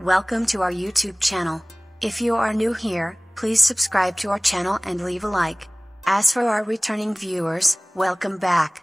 Welcome to our YouTube channel. If you are new here, please subscribe to our channel and leave a like. As for our returning viewers, welcome back.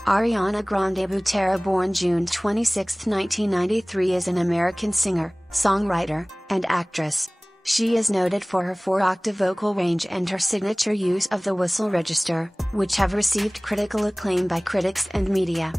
Ariana Grande Butera born June 26, 1993 is an American singer, songwriter, and actress. She is noted for her four-octave vocal range and her signature use of the whistle register, which have received critical acclaim by critics and media.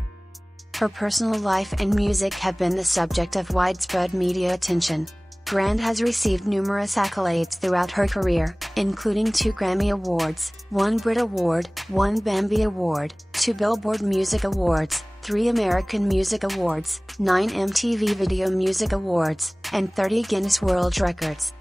Her personal life and music have been the subject of widespread media attention. Grande has received numerous accolades throughout her career, including two Grammy Awards, one Brit Award, one Bambi Award, two Billboard Music Awards, three American Music Awards, nine MTV Video Music Awards, and 30 Guinness World Records.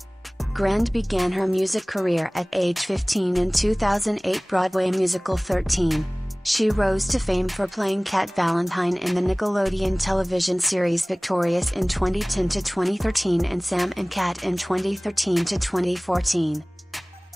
Grande began her music career at age 15 in 2008 Broadway musical 13. She rose to fame for playing Cat Valentine in the Nickelodeon television series Victorious in 2010 to 2013 and Sam and Cat in 2013 to 2014.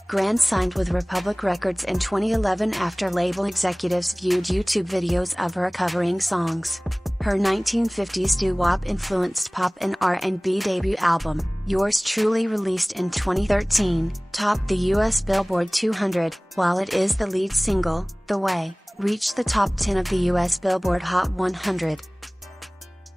Grande signed with Republic Records in 2011 after label executives viewed YouTube videos of her covering songs. Her 1950s doo-wop influenced pop and R&B debut album, Yours Truly released in 2013, topped the US Billboard 200, while it is the lead single, The Way, reached the top 10 of the US Billboard Hot 100.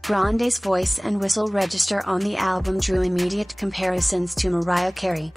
Grande's voice and whistle register on the album drew immediate comparisons to Mariah Carey.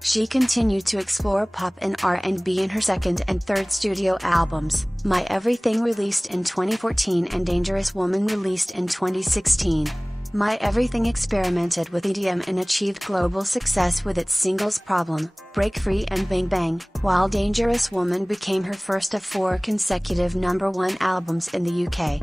She continued to explore pop and R&B in her second and third studio albums, My Everything released in 2014 and Dangerous Woman released in 2016. My Everything experimented with EDM and achieved global success with its singles Problem, Break Free and Bang Bang, while Dangerous Woman became her first of four consecutive number one albums in the UK.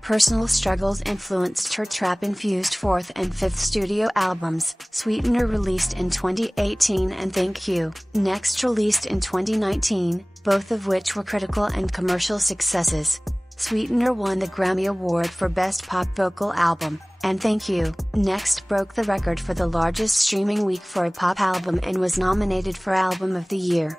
Personal struggles influenced her trap-infused fourth and fifth studio albums, Sweetener released in 2018 and Thank You, next released in 2019, both of which were critical and commercial successes. Sweetener won the Grammy Award for Best Pop Vocal Album, and Thank You, next broke the record for the largest streaming week for a pop album and was nominated for Album of the Year.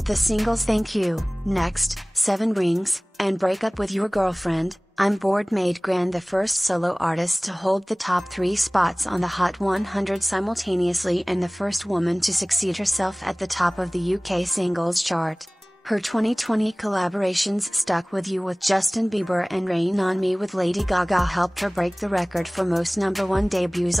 The singles Thank You, Next, Seven Rings, and Break Up With Your Girlfriend, I'm Bored made Grande the first solo artist to hold the top three spots on the Hot 100 simultaneously and the first woman to succeed herself at the top of the UK singles chart. Her 2020 collaborations Stuck With You with Justin Bieber and Rain On Me with Lady Gaga helped her break the record for most number one debuts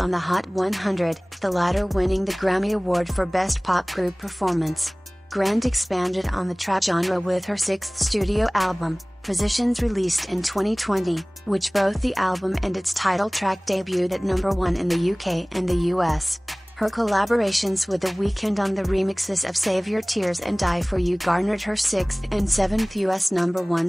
on the Hot 100, the latter winning the Grammy Award for Best Pop Group Performance. Grande expanded on the trap genre with her sixth studio album, Positions released in 2020, which both the album and its title track debuted at number one in the UK and the US. Her collaborations with The Weeknd on the remixes of Save Your Tears and Die For You garnered her 6th and 7th US number 1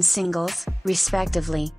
singles, respectively.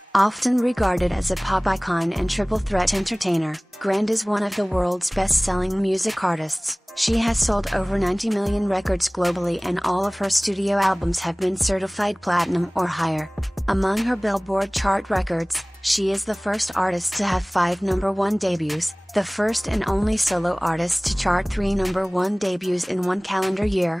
Often regarded as a pop icon and triple threat entertainer, Grande is one of the world's best-selling music artists. She has sold over 90 million records globally and all of her studio albums have been certified platinum or higher. Among her Billboard chart records, she is the first artist to have five number one debuts, the first and only solo artist to chart three number one debuts in one calendar year,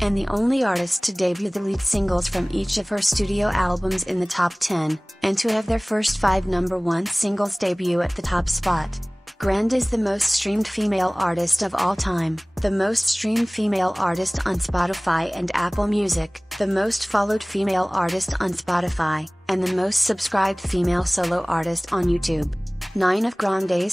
and the only artist to debut the lead singles from each of her studio albums in the top 10, and to have their first five number one singles debut at the top spot. Grande is the most streamed female artist of all time, the most streamed female artist on Spotify and Apple Music, the most followed female artist on Spotify, and the most subscribed female solo artist on YouTube. Nine of Grande's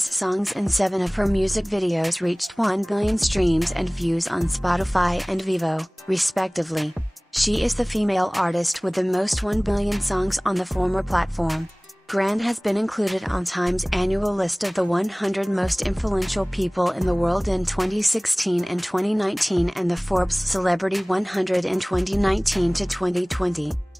songs and seven of her music videos reached 1 billion streams and views on Spotify and Vevo, respectively. She is the female artist with the most 1 billion songs on the former platform. Grande has been included on Time's annual list of the 100 most influential people in the world in 2016 and 2019 and the Forbes Celebrity 100 in 2019 to 2020.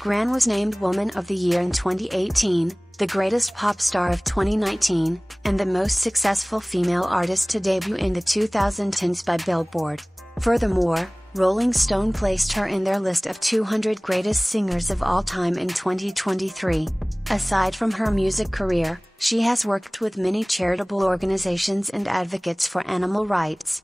Grande was named Woman of the Year in 2018, the greatest pop star of 2019, and the most successful female artist to debut in the 2010s by Billboard. Furthermore, Rolling Stone placed her in their list of 200 greatest singers of all time in 2023. Aside from her music career, she has worked with many charitable organizations and advocates for animal rights,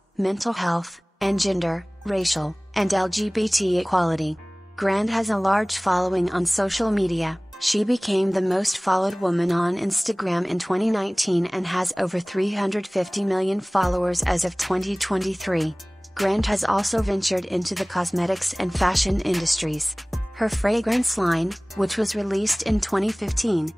mental health, and gender, racial, and LGBT equality. Grande has a large following on social media, She became the most followed woman on Instagram in 2019 and has over 350 million followers as of 2023. Grande has also ventured into the cosmetics and fashion industries. Her fragrance line, which was released in 2015,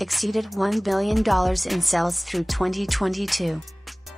exceeded $1 billion in sales through 2022.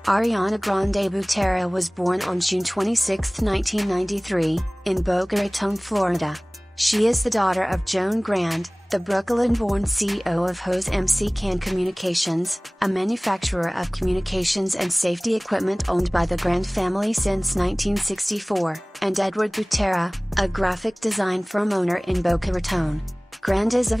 Ariana Grande Butera was born on June 26, 1993, in Boca Raton, Florida. She is the daughter of Joan Grande, the Brooklyn-born CEO of Hose-McCann Communications, a manufacturer of communications and safety equipment owned by the Grande family since 1964, and Edward Butera, a graphic design firm owner in Boca Raton. Grande is of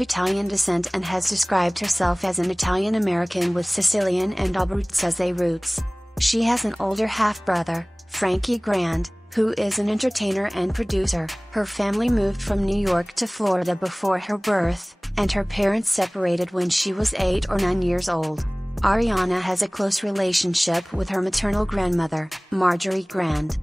Italian descent and has described herself as an Italian American with Sicilian and Abruzzese roots. She has an older half-brother, Frankie Grande, who is an entertainer and producer. Her family moved from New York to Florida before her birth, and her parents separated when she was 8 or 9 years old. Ariana has a close relationship with her maternal grandmother, Marjorie Grande.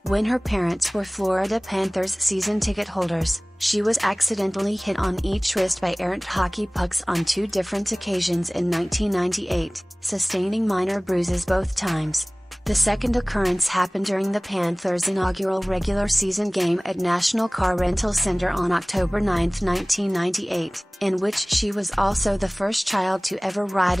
When her parents were Florida Panthers season ticket holders, she was accidentally hit on each wrist by errant hockey pucks on two different occasions in 1998, sustaining minor bruises both times. The second occurrence happened during the Panthers' inaugural regular season game at National Car Rental Center on October 9, 1998, in which she was also the first child to ever ride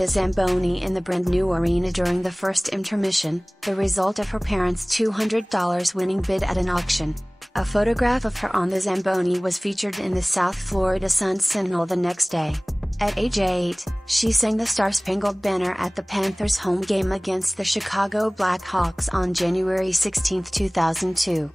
a Zamboni in the brand new arena during the first intermission, the result of her parents' $200 winning bid at an auction. A photograph of her on the Zamboni was featured in the South Florida Sun Sentinel the next day. At age 8, she sang the Star Spangled Banner at the Panthers' home game against the Chicago Blackhawks on January 16, 2002.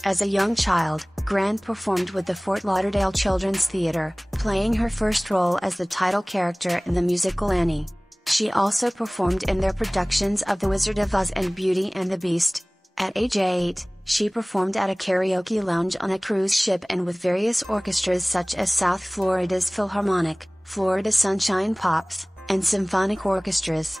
As a young child, Grande performed with the Fort Lauderdale Children's Theater, playing her first role as the title character in the musical Annie. She also performed in their productions of The Wizard of Oz and Beauty and the Beast. At age 8, she performed at a karaoke lounge on a cruise ship and with various orchestras such as South Florida's Philharmonic, Florida Sunshine Pops, and symphonic orchestras.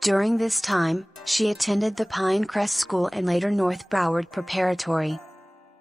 During this time, she attended the Pinecrest School and later North Broward Preparatory.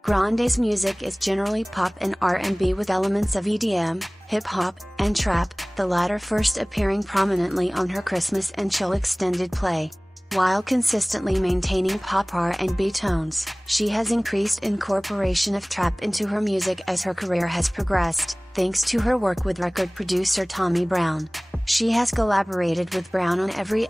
Grande's music is generally pop and R&B with elements of EDM, hip hop, and trap, the latter first appearing prominently on her Christmas and Chill extended play. While consistently maintaining pop R&B tones, she has increased incorporation of trap into her music as her career has progressed, thanks to her work with record producer Tommy Brown. She has collaborated with Brown on every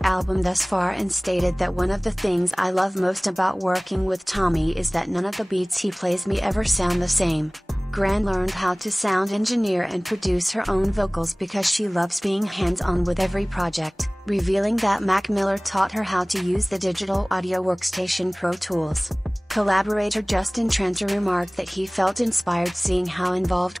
album thus far and stated that one of the things I love most about working with Tommy is that none of the beats he plays me ever sound the same. Grande learned how to sound engineer and produce her own vocals because she loves being hands-on with every project, revealing that Mac Miller taught her how to use the digital audio workstation Pro Tools. Collaborator Justin Tranter remarked that he felt inspired seeing how involved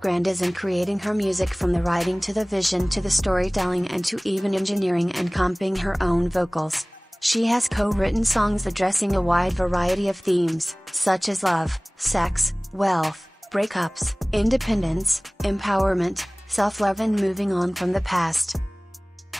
Grande is in creating her music from the writing to the vision to the storytelling and to even engineering and comping her own vocals. She has co-written songs addressing a wide variety of themes, such as love, sex, wealth, breakups, independence, empowerment, self-love and moving on from the past.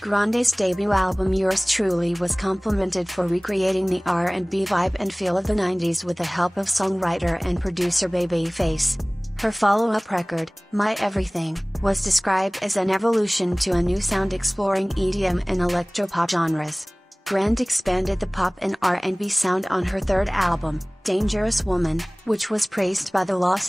Grande's debut album Yours Truly was complimented for recreating the R&B vibe and feel of the 90s with the help of songwriter and producer Babyface. Her follow-up record, My Everything, was described as an evolution to a new sound exploring EDM and electropop genres. Grande expanded the pop and R&B sound on her third album, Dangerous Woman, which was praised by the Los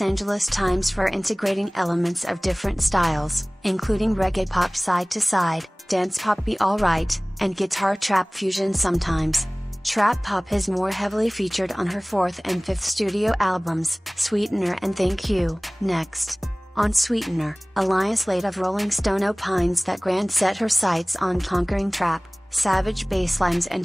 Angeles Times for integrating elements of different styles, including reggae pop side to side, dance pop be alright, and guitar trap fusion sometimes. Trap pop is more heavily featured on her fourth and fifth studio albums, Sweetener and Thank You, Next. On Sweetener, Elias Leight of Rolling Stone opines that Grande set her sights on conquering trap, savage basslines and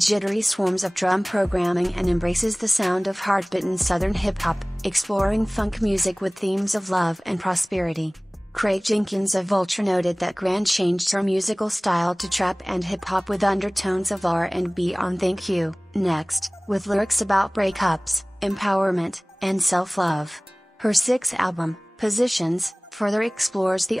jittery swarms of drum programming and embraces the sound of hard-bitten southern hip-hop, exploring funk music with themes of love and prosperity. Craig Jenkins of Vulture noted that Grande changed her musical style to trap and hip-hop with undertones of R&B on Thank You, Next, with lyrics about breakups, empowerment, and self-love. Her sixth album, Positions, further explores the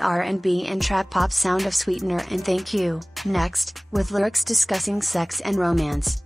R&B and trap pop sound of Sweetener and Thank You, Next, with lyrics discussing sex and romance.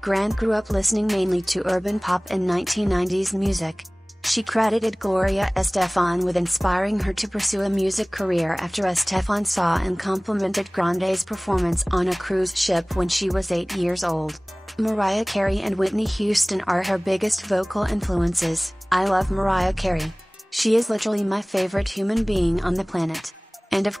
Grande grew up listening mainly to urban pop and 1990s music. She credited Gloria Estefan with inspiring her to pursue a music career after Estefan saw and complimented Grande's performance on a cruise ship when she was 8 years old. Mariah Carey and Whitney Houston are her biggest vocal influences. I love Mariah Carey. She is literally my favorite human being on the planet. And of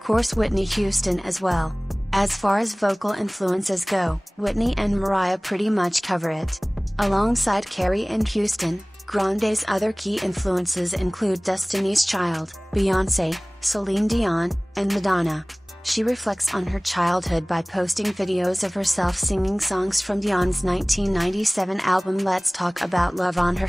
course Whitney Houston as well. As far as vocal influences go, Whitney and Mariah pretty much cover it. Alongside Carey and Houston, Grande's other key influences include Destiny's Child, Beyonce, Celine Dion, and Madonna. She reflects on her childhood by posting videos of herself singing songs from Dion's 1997 album Let's Talk About Love on her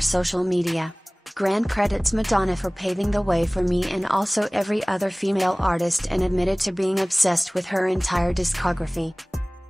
social media. Grande credits Madonna for paving the way for me and also every other female artist and admitted to being obsessed with her entire discography.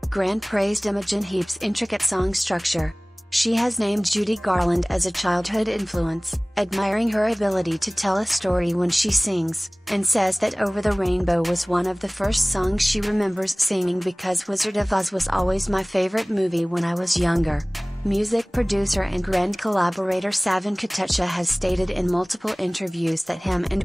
Grande praised Imogen Heap's intricate song structure, she has named Judy Garland as a childhood influence, admiring her ability to tell a story when she sings, and says that Over the Rainbow was one of the first songs she remembers singing because Wizard of Oz was always my favorite movie when I was younger. Music producer and Grande collaborator Savan Kotecha has stated in multiple interviews that him and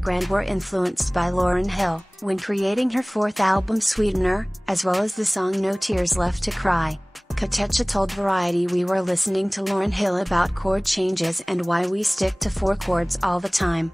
Grande were influenced by Lauryn Hill, when creating her fourth album Sweetener, as well as the song No Tears Left to Cry. Kotecha told Variety we were listening to Lauryn Hill about chord changes and why we stick to four chords all the time.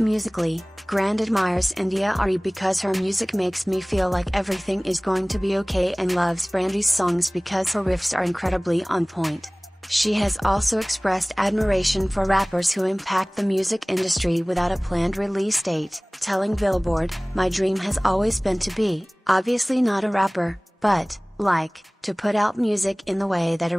Musically, Grande admires India.Arie because her music makes me feel like everything is going to be okay and loves Brandy's songs because her riffs are incredibly on point. She has also expressed admiration for rappers who impact the music industry without a planned release date, telling Billboard, My dream has always been to be, obviously not a rapper, but, like, to put out music in the way that a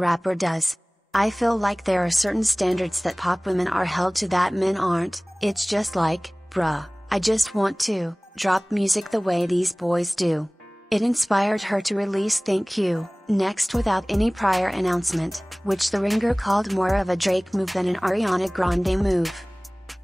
rapper does. I feel like there are certain standards that pop women are held to that men aren't, it's just like, bruh, I just want to, drop music the way these boys do. It inspired her to release Thank You, next without any prior announcement, which the ringer called more of a Drake move than an Ariana Grande move.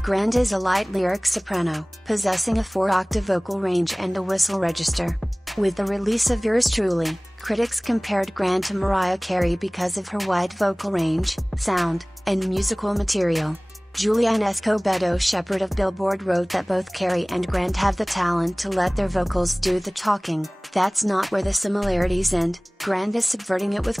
Grande is a light lyric soprano, possessing a 4-octave vocal range and a whistle register. With the release of Yours Truly, Critics compared Grande to Mariah Carey because of her wide vocal range, sound, and musical material. Julianne Escobedo Shepherd of Billboard wrote that both Carey and Grande have the talent to let their vocals do the talking, that's not where the similarities end, Grande is subverting it with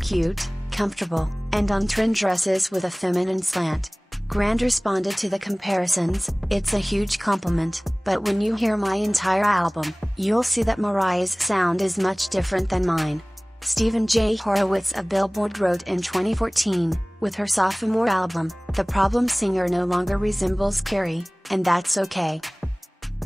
cute, comfortable, and on-trend dresses with a feminine slant. Grande responded to the comparisons, it's a huge compliment, but when you hear my entire album, you'll see that Mariah's sound is much different than mine. Steven J. Horowitz of Billboard wrote in 2014, with her sophomore album, the problem singer no longer resembles Carey, and that's okay.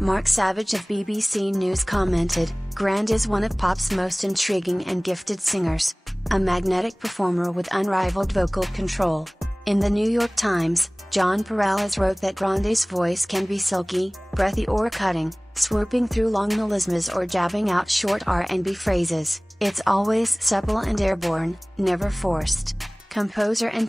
Mark Savage of BBC News commented, Grande is one of pop's most intriguing and gifted singers. A magnetic performer with unrivaled vocal control. In the New York Times, Jon Pareles wrote that Grande's voice can be silky, breathy or cutting, swooping through long melismas or jabbing out short R&B phrases. It's always supple and airborne, never forced. Composer and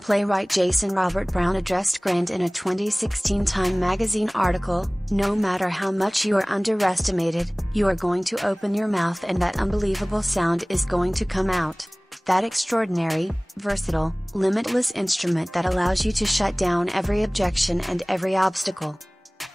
playwright Jason Robert Brown addressed Grande in a 2016 Time magazine article No matter how much you are underestimated, you are going to open your mouth and that unbelievable sound is going to come out. That extraordinary, versatile, limitless instrument that allows you to shut down every objection and every obstacle.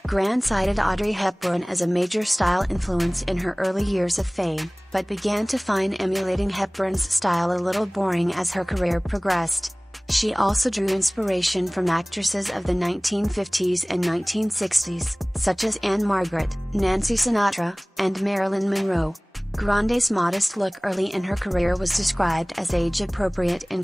Grande cited Audrey Hepburn as a major style influence in her early years of fame, but began to find emulating Hepburn's style a little boring as her career progressed. She also drew inspiration from actresses of the 1950s and 1960s, such as Ann-Margret, Nancy Sinatra, and Marilyn Monroe. Grande's modest look early in her career was described as age appropriate in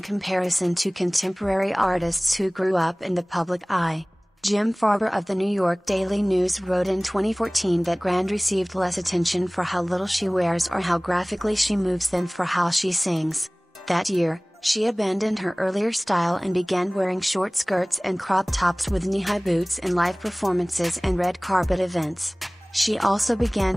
comparison to contemporary artists who grew up in the public eye. Jim Farber of the New York Daily News wrote in 2014 that Grande received less attention for how little she wears or how graphically she moves than for how she sings. That year, she abandoned her earlier style and began wearing short skirts and crop tops with knee-high boots in live performances and red carpet events. She also began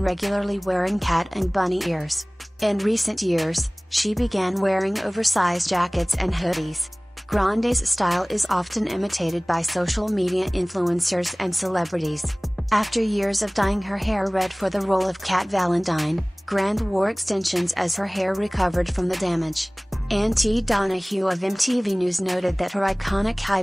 regularly wearing cat and bunny ears. In recent years, she began wearing oversized jackets and hoodies. Grande's style is often imitated by social media influencers and celebrities. After years of dyeing her hair red for the role of Cat Valentine, Grande wore extensions as her hair recovered from the damage. Anne T. Donahue of MTV News noted that her iconic high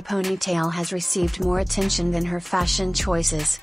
ponytail has received more attention than her fashion choices.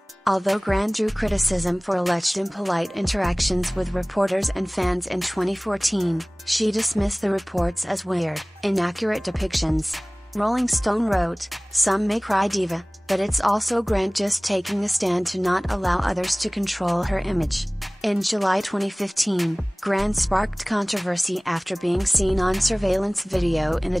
Although Grande drew criticism for alleged impolite interactions with reporters and fans in 2014, she dismissed the reports as weird, inaccurate depictions. Rolling Stone wrote, Some may cry diva, but it's also Grande just taking a stand to not allow others to control her image. In July 2015, Grande sparked controversy after being seen on surveillance video in a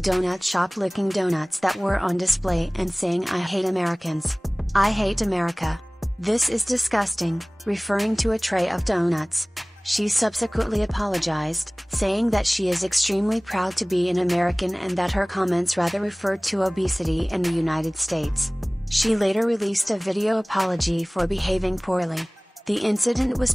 donut shop licking donuts that were on display and saying I hate Americans. I hate America. This is disgusting, referring to a tray of donuts. She subsequently apologized, saying that she is extremely proud to be an American and that her comments rather referred to obesity in the United States. She later released a video apology for behaving poorly. The incident was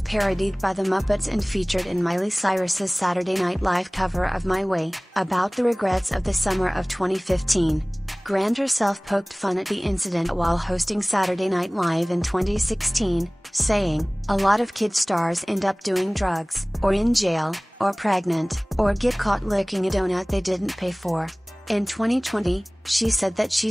parodied by the Muppets and featured in Miley Cyrus's Saturday Night Live cover of My Way, about the regrets of the summer of 2015. Grande herself poked fun at the incident while hosting Saturday Night Live in 2016, saying, A lot of kid stars end up doing drugs, or in jail, or pregnant, or get caught licking a donut they didn't pay for. In 2020, she said that she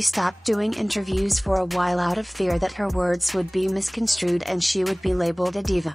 stopped doing interviews for a while out of fear that her words would be misconstrued and she would be labeled a diva.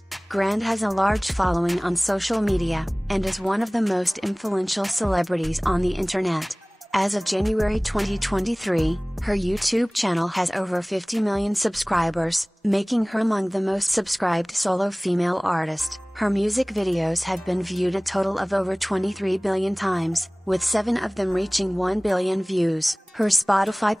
Grande has a large following on social media, and is one of the most influential celebrities on the internet. As of January 2023, her YouTube channel has over 50 million subscribers, making her among the most subscribed solo female artists. Her music videos have been viewed a total of over 23 billion times, with 7 of them reaching 1 billion views. Her Spotify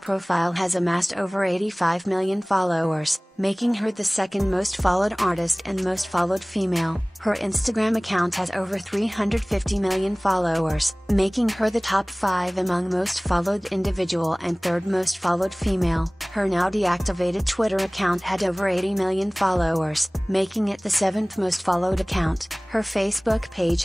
profile has amassed over 85 million followers, making her the second most followed artist and most followed female. Her Instagram account has over 350 million followers, making her the top 5 among most followed individual and third most followed female. Her now deactivated Twitter account had over 80 million followers, making it the seventh most followed account. Her Facebook page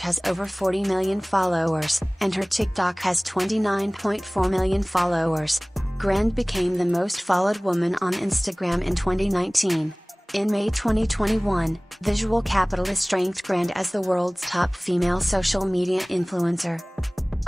has over 40 million followers, and her TikTok has 29.4 million followers. Grande became the most followed woman on Instagram in 2019. In May 2021, Visual Capitalist ranked Grande as the world's top female social media influencer.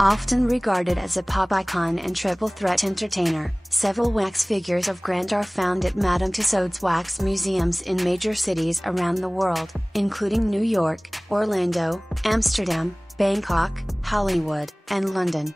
Often regarded as a pop icon and triple threat entertainer, several wax figures of Grande are found at Madame Tussauds wax museums in major cities around the world, including New York, Orlando, Amsterdam, Bangkok, Hollywood, and London.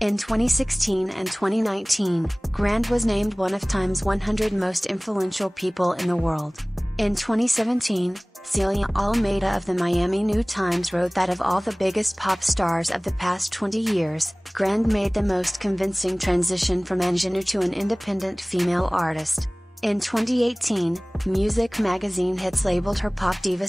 In 2016 and 2019, Grande was named one of Time's 100 most influential people in the world. In 2017, Celia Almeida of the Miami New Times wrote that of all the biggest pop stars of the past 20 years, Grande made the most convincing transition from ingenue to an independent female artist. In 2018, Music Magazine Hits labeled her Pop Diva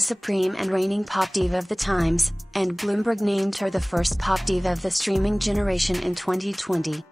Supreme and reigning Pop Diva of the Times, and Bloomberg named her the first Pop Diva of the streaming generation in 2020.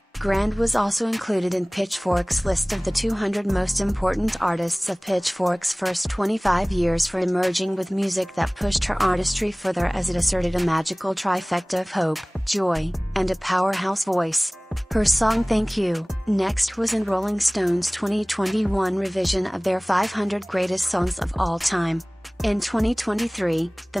Grande was also included in Pitchfork's list of the 200 most important artists of Pitchfork's first 25 years for emerging with music that pushed her artistry further as it asserted a magical trifecta of hope, joy, and a powerhouse voice. Her song Thank You, next was in Rolling Stone's 2021 revision of their 500 greatest songs of all time. In 2023, the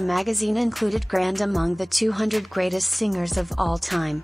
magazine included Grande among the 200 greatest singers of all time.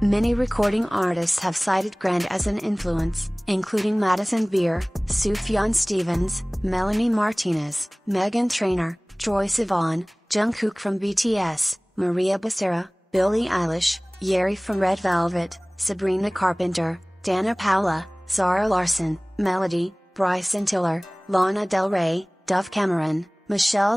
Many recording artists have cited Grande as an influence, including Madison Beer, Sufjan Stevens, Melanie Martinez, Meghan Trainor, Troye Sivan, Jungkook from BTS, Maria Becerra, Billie Eilish, Yeri from Red Velvet, Sabrina Carpenter, Danna Paola, Zara Larsson, Melody, Bryson Tiller, Lana Del Rey, Dove Cameron, Michelle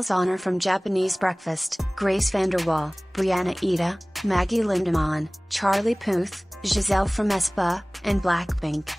Zauner from Japanese Breakfast, Grace VanderWaal, Brianna Ida, Maggie Lindemann, Charlie Puth, Giselle from Aespa, and Blackpink.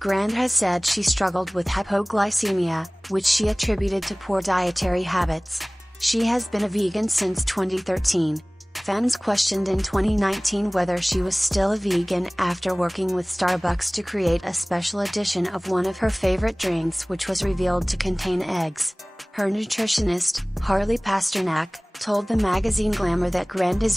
Grande has said she struggled with hypoglycemia, which she attributed to poor dietary habits. She has been a vegan since 2013. Fans questioned in 2019 whether she was still a vegan after working with Starbucks to create a special edition of one of her favorite drinks which was revealed to contain eggs. Her nutritionist, Harley Pasternak, told the magazine Glamour that Grande is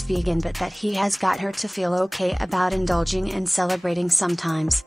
vegan but that he has got her to feel okay about indulging and celebrating sometimes.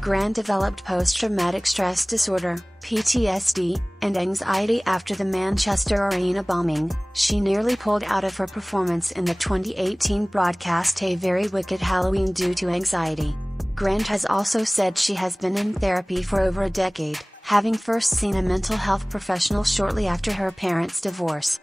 Grande developed post-traumatic stress disorder, PTSD, and anxiety after the Manchester Arena bombing. She nearly pulled out of her performance in the 2018 broadcast A Very Wicked Halloween due to anxiety. Grande has also said she has been in therapy for over a decade, having first seen a mental health professional shortly after her parents' divorce.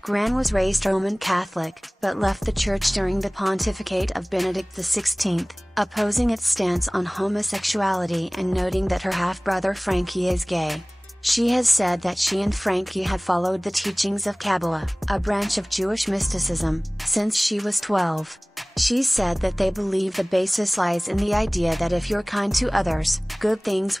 Grande was raised Roman Catholic, but left the church during the pontificate of Benedict XVI, opposing its stance on homosexuality and noting that her half-brother Frankie is gay. She has said that she and Frankie have followed the teachings of Kabbalah, a branch of Jewish mysticism, since she was 12. She said that they believe the basis lies in the idea that if you're kind to others, good things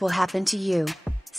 will happen to you.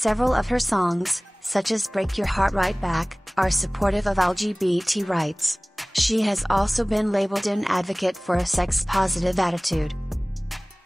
Several of her songs, such as Break Your Heart Right Back, are supportive of LGBT rights. She has also been labeled an advocate for a sex-positive attitude.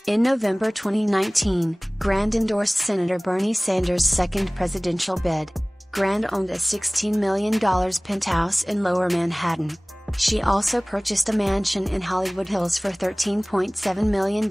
In November 2019, Grande endorsed Senator Bernie Sanders' second presidential bid. Grande owned a $16 million penthouse in Lower Manhattan. She also purchased a mansion in Hollywood Hills for $13.7 million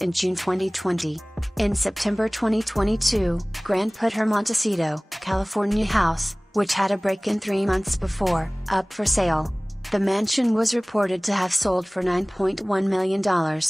in June 2020. In September 2022, Grande put her Montecito, California house, which had a break-in three months before, up for sale. The mansion was reported to have sold for $9.1 million.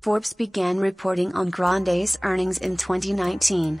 Forbes began reporting on Grande's earnings in 2019.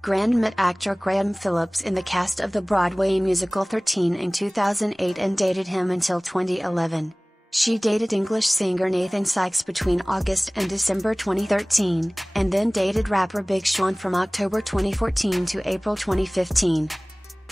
Grande met actor Graham Phillips in the cast of the Broadway musical 13 in 2008 and dated him until 2011. She dated English singer Nathan Sykes between August and December 2013, and then dated rapper Big Sean from October 2014 to April 2015.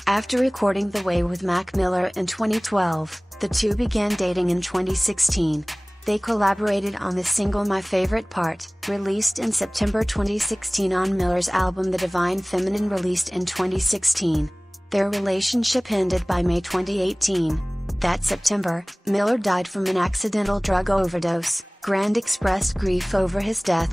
After recording The Way with Mac Miller in 2012, the two began dating in 2016. They collaborated on the single My Favorite Part, released in September 2016 on Miller's album The Divine Feminine released in 2016. Their relationship ended by May 2018. That September, Miller died from an accidental drug overdose. Grande expressed grief over his death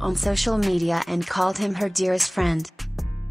on social media and called him her dearest friend.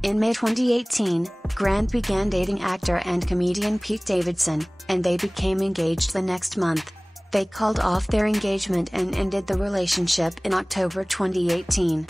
In May 2018, Grande began dating actor and comedian Pete Davidson, and they became engaged the next month. They called off their engagement and ended the relationship in October 2018.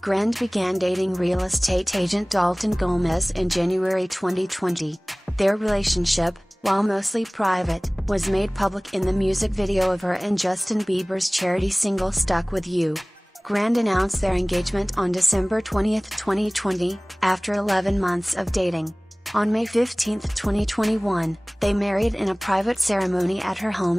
Grande began dating real estate agent Dalton Gomez in January 2020. Their relationship, while mostly private, was made public in the music video of her and Justin Bieber's charity single Stuck With You. Grande announced their engagement on December 20, 2020, after 11 months of dating. On May 15, 2021, they married in a private ceremony at her home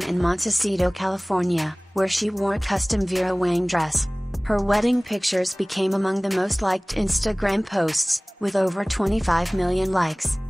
in Montecito, California, where she wore a custom Vera Wang dress. Her wedding pictures became among the most liked Instagram posts, with over 25 million likes.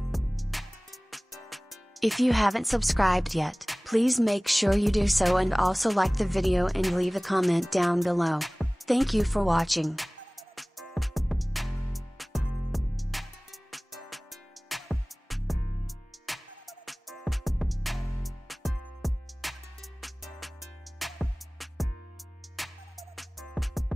If you haven't subscribed yet, please make sure you do so and also like the video and leave a comment down below. Thank you for watching.